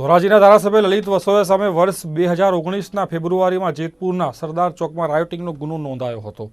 ધોરાજીના ધારાસભ્ય લલિત વસોયા સામે વર્ષ બે હજાર ઓગણીસના ફેબ્રુઆરીમાં જેતપુરના સરદાર ચોકમાં રાયોટિંગનો ગુનો નોંધાયો હતો.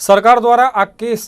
સરકાર દ્વારા આ કેસ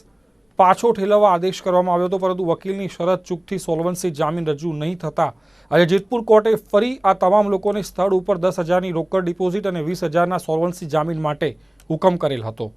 પાછો ઠેલવવા આદેશ કરવામાં આવ્યો હતો, પરંતુ વકીલની શરત ચૂકથી સોલ્વન્સી જામીન રજૂ નહીં થતા. આજે જેતપુર કોર્ટે ફરી આ તમામ લોકોને સ્થળ ઉપર દસ હજારની રોકડ ડિપોઝિટ અને વીસ હજારના સોલ્વન્સી જામીન માટે હુકમ કરેલ હતો.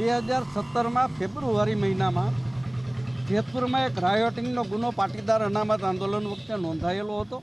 બે હજાર સત્તરમાં ફેબ્રુઆરી મહિનામાં જેતપુરમાં એક રાયોટિંગનો ગુનો પાટીદાર અનામત આંદોલન વખતે નોંધાયેલો હતો.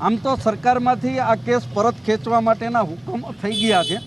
આમ તો સરકારમાંથી આ કેસ પરત ખેંચવા માટેના હુકમ થઈ ગયા છે.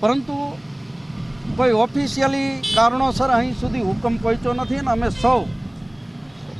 પરંતુ કોઈ ઓફિશિયલી કારણોસર અહીં સુધી હુકમ પહોંચ્યો નથી અને અમે સૌ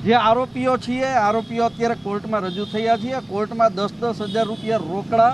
જે આરોપીઓ છીએ, આરોપીઓ અત્યારે કોર્ટમાં રજૂ થયા છીએ. કોર્ટમાં દસ દસ હજાર રૂપિયા રોકડા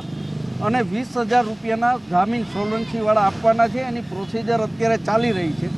અને વીસ હજાર રૂપિયાના જામીન સોલવન્સીવાળા આપવાના છે. એની પ્રોસિજર અત્યારે ચાલી રહી છે.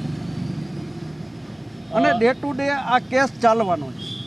અને ડે ટુ ડે આ કેસ ચાલવાનો છે.